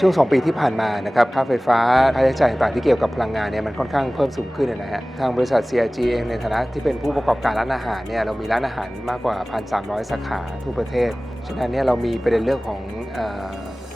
ช่วง 2 ปีที่ผ่านมานะครับค่าไฟฟ้าค่าใช้จ่ายต่างๆที่เกี่ยวกับพลังงานเนี่ยมันค่อนข้างเพิ่มสูงขึ้นนะฮะทางบริษัท CIG เองในฐานะที่เป็นผู้ประกอบการร้านอาหารเนี่ยเรามีร้านอาหารมากกว่า 1,300 สาขาทั่วประเทศ ฉะนั้นเนี่ยเรามีประเด็นเรื่องของ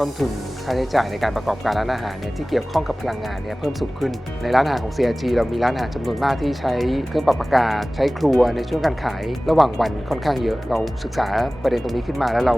ต้นทุนค่าใช้จ่ายในการประกอบการร้านอาหารเนี่ยที่เกี่ยวข้องกับพลังงานเนี่ยเพิ่มสูงขึ้น ในร้านอาหารของ CRG เรามีร้านอาหารจำนวนมากที่ใช้เครื่องปรับอากาศ ใช้ครัวในช่วงการขายระหว่างวันค่อนข้างเยอะ เราศึกษาประเด็นตรงนี้ขึ้นมาแล้วเรา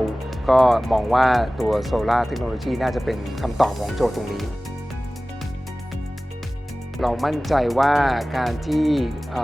ก็มองว่าตัวโซลาร์เทคโนโลยีน่าจะเป็นคำตอบของโจทย์ตรงนี้ เรามั่นใจว่าการที่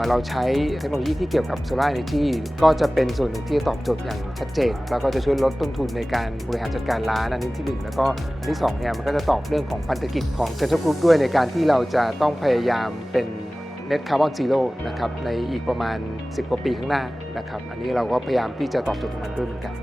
เราใช้เทคโนโลยีที่เกี่ยวกับโซลาร์เอเนจีก็จะเป็นส่วนหนึ่งที่จะตอบโจทย์อย่างชัดเจน แล้วก็จะช่วยลดต้นทุนในการบริหารจัดการร้านอันนี้ที่หนึ่งแล้วก็อันที่สองเนี่ยมันก็จะตอบเรื่องของพันธกิจของเซ็นทรัลกรุ๊ปด้วยในการที่เราจะต้องพยายามเป็น Net Carbon Zero นะครับในอีกประมาณ 10 กว่าปีข้างหน้านะครับอันนี้เราก็พยายามที่จะตอบโจทย์ตรงนั้นด้วยเหมือนกัน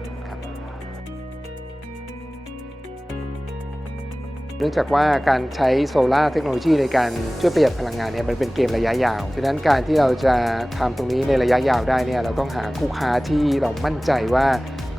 เนื่องจากว่าการใช้โซลาร์เทคโนโลยีในการช่วยประหยัดพลังงานเนี่ยมันเป็นเกมระยะยาวฉะนั้นการที่เราจะทำตรงนี้ในระยะยาวได้เนี่ยเราต้องหาคู่ค้าที่เรามั่นใจว่า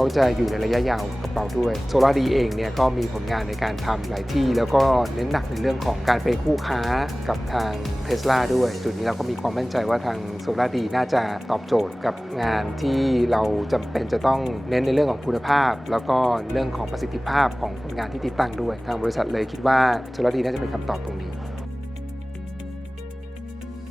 เขาจะอยู่ในระยะยาวกับเราด้วยโซลาร์ดีเองเนี่ยก็มีผลงานในการทำหลายที่ แล้วก็เน้นหนักในเรื่องของการเป็นคู่ค้ากับทางเทสลาด้วย จุดนี้เราก็มีความมั่นใจว่าทางโซลาร์ดีน่าจะตอบโจทย์กับงานที่เราจำเป็นจะต้องเน้นในเรื่องของคุณภาพ แล้วก็เรื่องของประสิทธิภาพของผลงานที่ติดตั้งด้วย ทางบริษัทเลยคิดว่าโซลาร์ดีน่าจะเป็นคำตอบตรงนี้